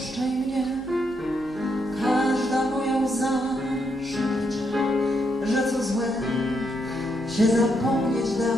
opuszczaj mnie. Każda moja łza szepcze, że co złe się zapomnieć da.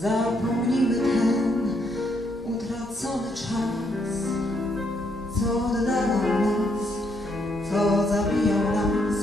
Zapomnimy ten utracony czas, co oddalał nas, co zabijał nas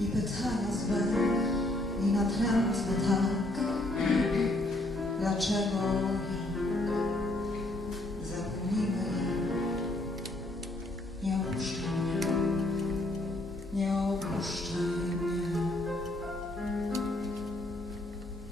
i pytania złe i natrętne tak. Dlaczego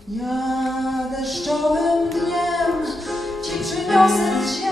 Ja deszczowym dniem Ci przyniosę ziem,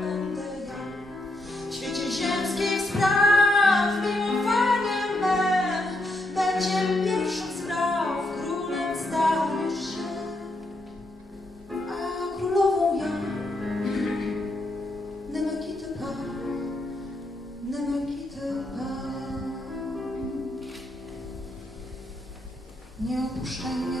Nie opuszczaj mnie,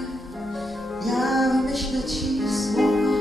ja wymyślę Ci słowa,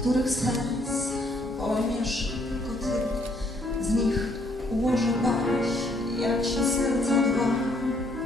których sens pojmiesz tylko Ty. Z nich ułożę baś, jak się serca dwa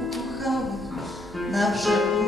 ukochały na brzegu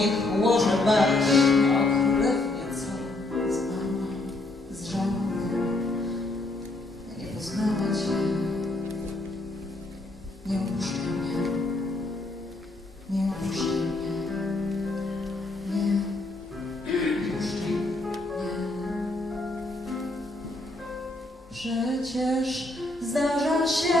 Przecież zdarza się,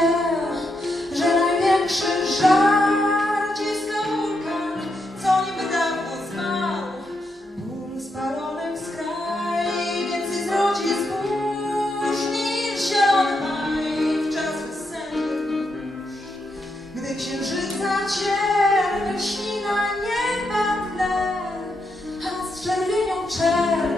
że największy żar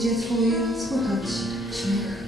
gdzie twój słychać śmiech,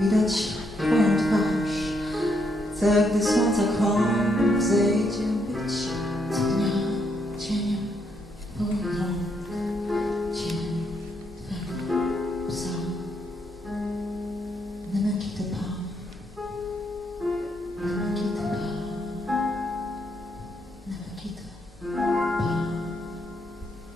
widać twoją twarz. Chcę, gdy słońce być